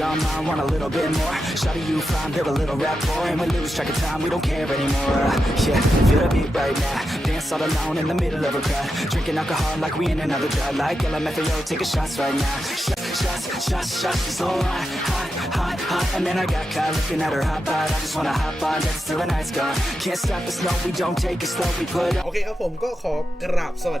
be on mine, want a little bit more Shawty you fine, build a little rapport And we lose track of time, we don't care anymore uh, Yeah, feel the beat right now Dance all alone in the middle of a crowd Drinking alcohol like we in another drought Like LMFAO, taking shots right now Sh Shots, shots, shots, shots So hot, hot, hot, hot And then I got caught looking at her hot bod I just wanna hop on, dance till the night's gone Can't stop us, no, we don't take it slow We put โอเคครับผมก็ขอกราบสวัส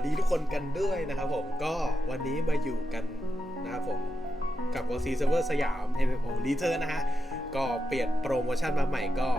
ดีทุกคนกันด้วยนะครับผมก็วันนี้มาอยู่กันนะครับผม กับวอซีเซิร์ฟสยามเฮมโอรีเทอร์นะฮะ ก็เปลี่ยนโปรโมชั่นมาใหม่ก็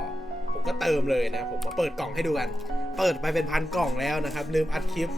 ผมก็เติมเลยนะ ผมมาเปิดกล่องให้ดูกัน เปิดไปเป็นพันกล่องแล้วนะครับ ลืมอัดคลิป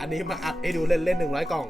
อันนี้มาอัดให้ดูเล่นเล่นหนึ่งร้อยกล่อง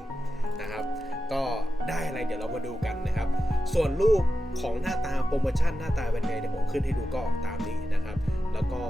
นะครับ ก็ได้อะไรเดี๋ยวเรามาดูกันนะครับ ส่วนรูปของหน้าตาโปรโมชั่นหน้าตาเป็นไงเดี๋ยวผมขึ้นให้ดูก็ตามนี้นะครับ แล้วก็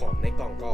ของในกล่องก็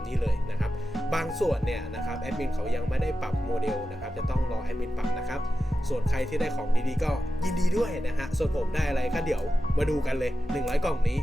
ามนี้เลยนะครับ บางส่วนเนี่ยนะครับแอดมินเขายังไม่ได้ปรับโมเดลนะครับจะต้องรอแอดมินปรับนะครับ ส่วนใครที่ได้ของดีๆก็ยินดีด้วยนะฮะส่วนผมได้อะไรก็เดี๋ยวมาดูกันเลย 100 กล่องนี้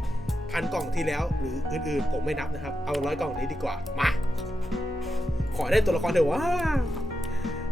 พันกล่องที่แล้วหรืออื่นๆ ผมไม่นับนะครับ เอาร้อยกล่องนี้ดีกว่ามา ขอได้ตัวละครเถอะว่า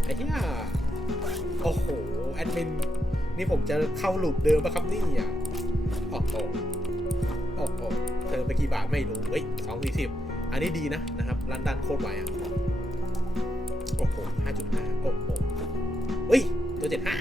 ไอ้เหี้ยโอ้โหแอดมินนี่ผมจะเข้าหลูปเดิมปะครับนี่อะโอ้โหโอ้โหเติมไปกี่บาทไม่รู้ เฮ้ยสองสี่สิบ อันนี้ดีนะนะครับรันดันโคตรไวอะโอ้โหห้าจุดห้าโอ้โหเฮ้ย ตัวเจ็ดห้า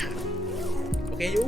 โอเคอยู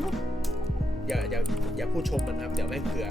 อย่าอย่าอย่าพูดชมมันครับ เดี๋ยวแม่งเกลือ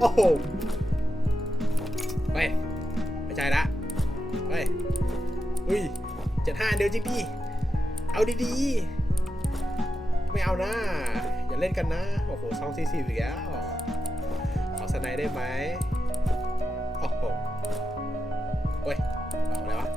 โอ้โหไปไม่ใช่ละไปอุ้ยเจ็ดห้าเดียวจริงดิเอาดีๆ ไม่เอานะอย่าเล่นกันนะ โอ้โหสองสี่สี่เหลือขอสไนได้ไหม โอ้โหเว้ยเอาอะไรวะ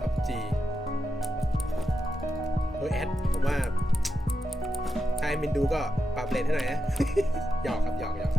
พับจีเฮ้ยแอด ผมว่าถ้าให้มินดูก็ปรับเลนให้หน่อยนะ หยอกครับหยอกหยอก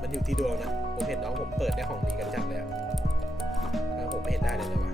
มันอยู่ที่ดวงนะ ผมเห็นน้องผมเปิดได้ของดีกันจังเลยอะแล้วผมไม่เห็นได้เลยเลยวะ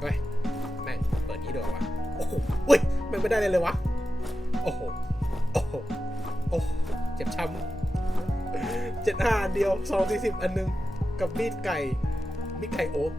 เฮ้ย แม่งเปิดนี้ดวยวะโอ้โหเฮ้ยแม่งไม่ได้เลยเลยวะโอ้โหโอ้โหโอ้โห เจ็บช้ำเจ็ดห้าเดียวสองสี่สิบอันหนึง กับมีดไก่มีดไก่โอ๊ก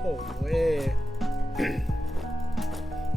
โอ้โหเว้ย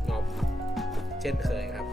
งอมเช่นเคยครับ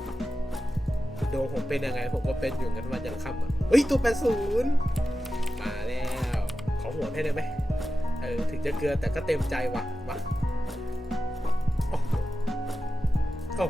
โดมผมเป็นยังไง ผมก็เป็นอยู่งั้นวันยังค่ำอะเฮ้ย ตัวแปดศูนย์มาแล้ว ขอหัวให้ได้ไหมเออ ถึงจะเกลือแต่ก็เต็มใจว่ะว่ะโอ้โหโอ้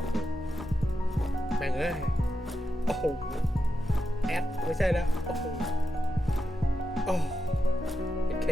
แม่งเอ้ย โอ้โหแอดไม่ใช่แล้วโอ้โหโอ้โอเค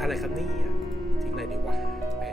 อะไรครับนี่ทิ้งอะไรดีวะแม่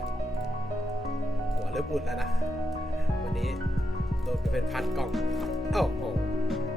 หัวเริ่มอุ่นแล้วนะ วันนี้โดนไปเป็นพันกล่อง โอ้โห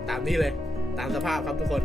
ตามนี้เลย ตามสภาพครับทุกคน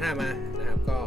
75 มานะครับ ก็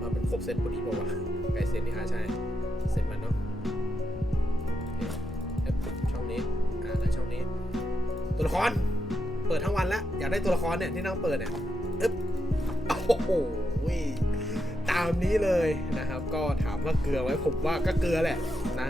มาเป็นครบเซตพอดีป่าวะไกลเซตนี่ค่ะใช่เซตมันเนาะช่องนี้อ่าแล้วช่องนี้ ตัวละครเปิดทั้งวันแล้วอยากได้ตัวละครเนี่ยที่น้องเปิดเนี่ยอึ๊บโอ้โหตามนี้เลยนะครับ ก็ถามว่าเกลือไว้ผมว่าก็เกลือแหละนะ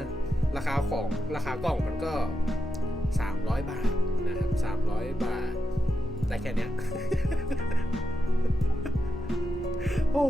ราคาของราคากล่องมันก็ 300 บาทนะครับ300 บาท ได้แค่เนี้ย โอ้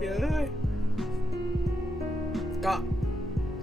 เยอะเลยก็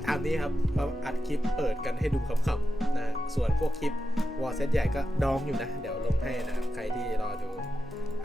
ตามนี้ครับก็อัดคลิปเปิดกันให้ดูขำๆนะ ส่วนพวกคลิปวอลเซตใหญ่ก็ดองอยู่นะ เดี๋ยวลงให้นะครับ ใครที่รอดู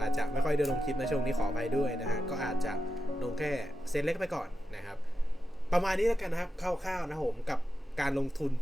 อาจจะไม่ค่อยได้ลงคลิปในช่วงนี้ขออภัยด้วยนะฮะ ก็อาจจะลงแค่เซตเล็กไปก่อนนะครับ ประมาณนี้แล้วกันนะครับคร่าวๆนะครับผมกับการลงทุน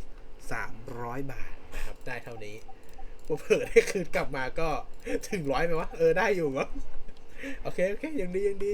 300 บาทนะครับ ได้เท่านี้ ผมเปิดให้คืนกลับมาก็ถึงร้อยไหมวะ เออได้อยู่มั้งโอเคโอเคยังดียังดี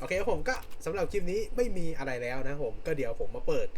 โอเคผมก็สำหรับคลิปนี้ไม่มีอะไรแล้วนะผม ก็เดี๋ยวผมมาเปิด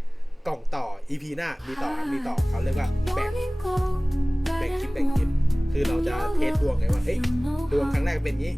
กล่องต่อ EP หน้า มีต่อครับมีต่อเขาเรียกว่าแบ่งแบ่งคลิปแบ่งคลิป คือเราจะเทสดวงไงว่าเอ้ยดวงครั้งแรกเป็นอย่างนี้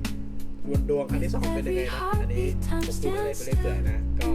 ดวงดวงครั้งที่สองเป็นยังไงนะ อันนี้ผมพูดอะไรไปเรื่อยเปื่อยนะ ก็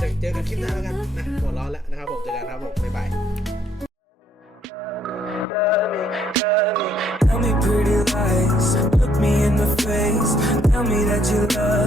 เจอเจอกันคลิปหน้าแล้วกันนะหัวร้อนแล้วนะครับผม เจอกันครับผม บ๊ายบาย me that you love.